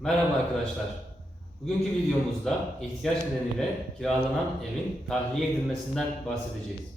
Merhaba arkadaşlar. Bugünkü videomuzda ihtiyaç nedeniyle kiralanan evin tahliye edilmesinden bahsedeceğiz.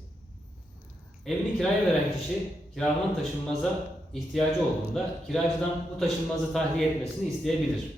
Evini kiraya veren kişi kiralanan taşınmaza ihtiyacı olduğunda kiracıdan bu taşınmazı tahliye etmesini isteyebilir.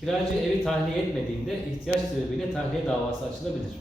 Kiracı evi tahliye etmediğinde ihtiyaç sebebiyle tahliye davası açılabilir.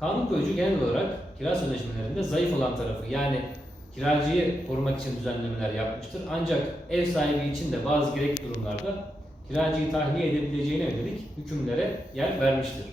Kanun koyucu genel olarak kira sözleşmelerinde zayıf olan tarafı yani kiracıyı korumak için düzenlemeler yapmıştır. Ancak ev sahibi için de bazı gerekli durumlarda kiracıyı tahliye edebileceğine yönelik hükümlere yer vermiştir.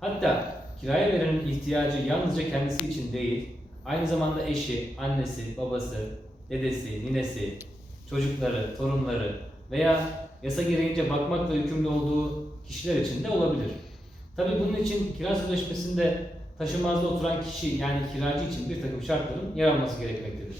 Hatta kiraya verenin ihtiyacı yalnızca kendisi için değil, aynı zamanda eşi, annesi, babası, dedesi, ninesi, çocukları, torunları veya yasa gereğince bakmakla yükümlü olduğu kişiler için de olabilir. Tabii bunun için kira sözleşmesinde taşınmazda oturan kişi yani kiracı için bir takım şartların yer alması gerekmektedir.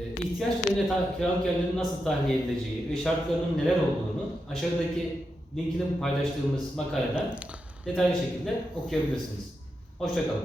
Ee, ihtiyaç kiralık yerlerin nasıl tahliye edileceği ve şartlarının neler olduğunu aşağıdaki linkini paylaştığımız makaleden detaylı şekilde okuyabilirsiniz. Hoşçakalın.